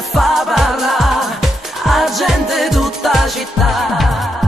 che fa parlare a gente tutta la città.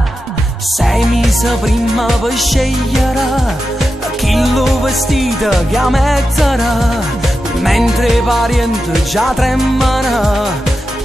Sei mesi prima per scegliere chi lo vestita che ammetterà, mentre i parenti già tremano,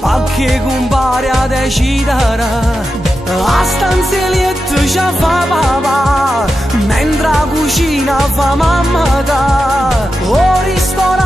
perché compare a decidere. La stanzietta già fa papà, mentre la cucina fa mamma da, o ristorante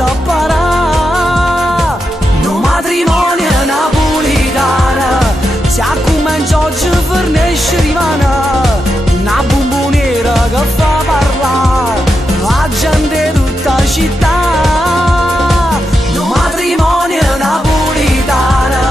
da parà no matrimonio napolitana si cominciò a fornisce rimane una bomboniera che fa parlare. La gente tutta città. No matrimonio napolitana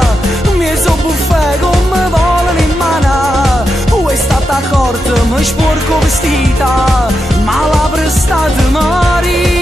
mi so buffè come vogliono in mano. È stata accorta mi sporco vestita. Ma la prestata mari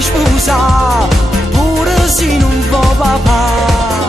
puoi sposare pure se non vuoi papà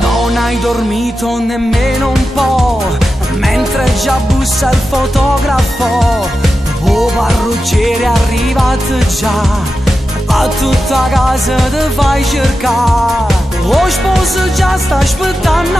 non hai dormito nemmeno un po' mentre già bussa il fotografo. O parrucciere è arrivato già a tutta casa ti fai cercare. O sposo già sta aspettando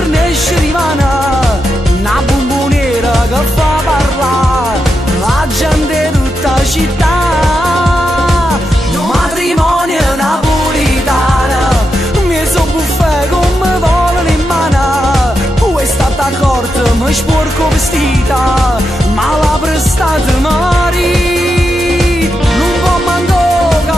Cârnești și Rivana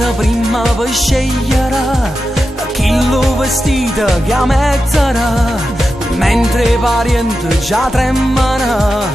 Mesi prima per scegliere chi lo vestito che metterà mentre i parenti già tremano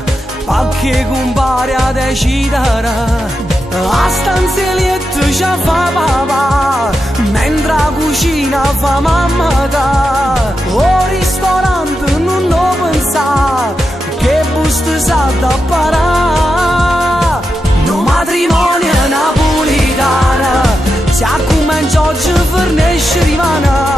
perché compare a decidere a stanzelietto ci fa papà mentre la cucina fa mamma da o ristorante non lo pensa che busto sa da parà